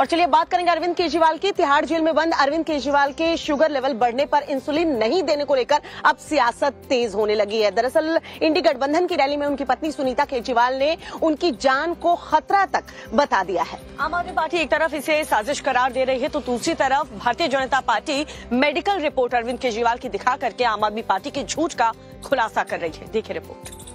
और चलिए बात करेंगे अरविंद केजरीवाल की। तिहाड़ जेल में बंद। अरविंद केजरीवाल के शुगर लेवल बढ़ने पर इंसुलिन नहीं देने को लेकर अब सियासत तेज होने लगी है। दरअसल, इंडी गठबंधन की रैली में उनकी पत्नी सुनीता केजरीवाल ने उनकी जान को खतरा तक बता दिया है। आम आदमी पार्टी एक तरफ़ इसे साजिश करार दे रही है तो दूसरी तरफ़ Bharatiya Janata party medical report Arvind Kejriwal की दिखा करके आम आदमी पार्टी के झूठ का खुलासा कर रही है। देखिए रिपोर्ट।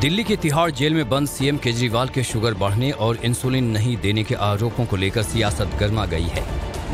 दिल्ली के तिहाड़ जेल में बंद सीएम केजरीवाल के शुगर बढ़ने और इंसुलिन नहीं देने के आरोपों को लेकर सियासत गर्मा गई है।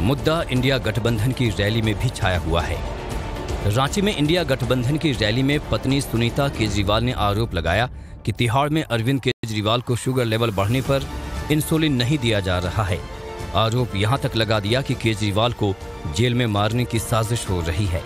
मुद्दा इंडिया गठबंधन की रैली में भी छाया हुआ है। रांची में इंडिया गठबंधन की रैली में पत्नी सुनीता केजरीवाल ने आरोप लगाया कि तिहाड़ में अरविंद केजरीवाल को शुगर लेवल बढ़ने पर इंसुलिन नहीं दिया जा रहा है। आरोप यहाँ तक लगा दिया कि केजरीवाल को जेल में मारने की साजिश हो रही है।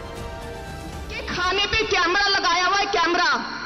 खाने पे कैमरा लगाया हुआ है, कैमरा।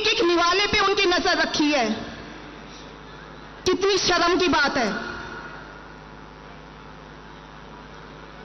एक एक निवाले पे उनकी नज़र रखी है। कितनी शर्म की बात है।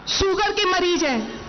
शुगर के मरीज़ हैं।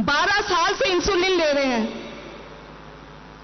12 साल से इंसुलिन ले रहे हैं।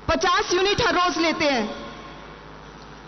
50 यूनिट हर रोज लेते हैं।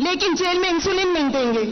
लेकिन जेल में इंसुलिन नहीं देंगे।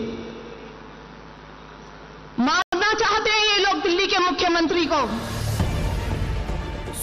मारना चाहते हैं ये लोग दिल्ली के मुख्यमंत्री को।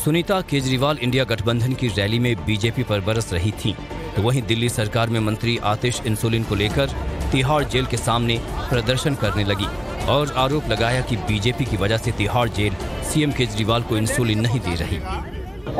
सुनीता केजरीवाल इंडिया गठबंधन की रैली में बीजेपी पर बरस रही थीं, तो वहीं दिल्ली सरकार में मंत्री आतिश इंसुलिन को लेकर तिहाड़ जेल के सामने प्रदर्शन करने लगी और आरोप लगाया कि बीजेपी की वजह से तिहाड़ जेल सीएम केजरीवाल को इंसुलिन नहीं दे रही।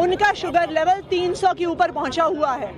उनका शुगर लेवल 300 के ऊपर पहुँचा हुआ है।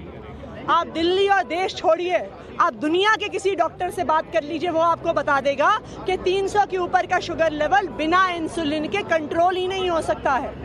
आप दिल्ली और देश छोड़िए आप दुनिया के किसी डॉक्टर से बात कर लीजिए वो आपको बता देगा कि 300 के ऊपर का शुगर लेवल बिना इंसुलिन के कंट्रोल ही नहीं हो सकता है।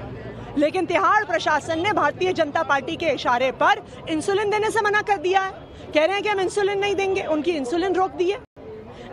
लेकिन तिहाड़ प्रशासन ने भारतीय जनता पार्टी के इशारे पर इंसुलिन देने से मना कर दिया है। कह रहे हैं कि हम इंसुलिन नहीं देंगे, उनकी इंसुलिन रोक दी है।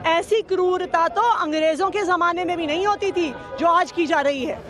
ऐसी क्रूरता तो अंग्रेज़ों के जमाने में भी नहीं होती थी, जो आज की जा रही है।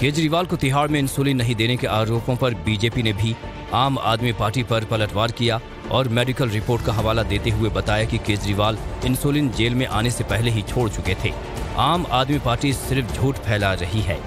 केजरीवाल को तिहाड़ में इंसुलिन नहीं देने के आरोपों पर बीजेपी ने भी आम आदमी पार्टी पर पलटवार किया और मेडिकल रिपोर्ट का हवाला देते हुए बताया कि केजरीवाल इंसुलिन जेल में आने से पहले ही छोड़ चुके थे। आम आदमी पार्टी सिर्फ़ झूठ फैला रही है।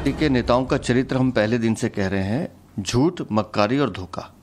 पार्टी के नेताओं का चरित्र हम पहले दिन से कह रहे हैं, झूठ, मक्कारी और धोखा।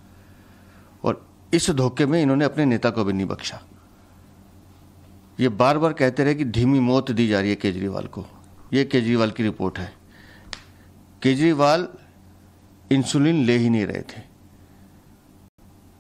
और इस धोखे में इन्होंने अपने नेता को भी नहीं बख्शा। ये बार बार कहते रहे कि धीमी मौत दी जा रही है केजरीवाल को। ये केजरीवाल की रिपोर्ट है। केजरीवाल इंसुलिन ले ही नहीं रहे थे।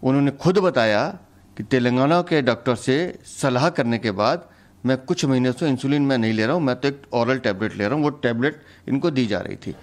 उन्होंने खुद बताया कि तेलंगाना के डॉक्टर से सलाह करने के बाद मैं कुछ महीने से इंसुलिन मैं नहीं ले रहा हूँ, मैं तो एक ऑरल टैबलेट ले रहा हूँ, वो टैबलेट इनको दी जा रही थी।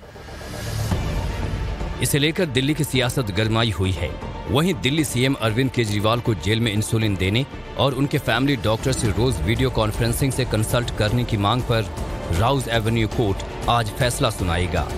इसे लेकर दिल्ली की सियासत गरमाई हुई है। वहीं दिल्ली सीएम अरविंद केजरीवाल को जेल में इंसुलिन देने और उनके फैमिली डॉक्टर से रोज वीडियो कॉन्फ्रेंसिंग से कंसल्ट करने की मांग पर राउज एवेन्यू कोर्ट आज फैसला सुनाएगा।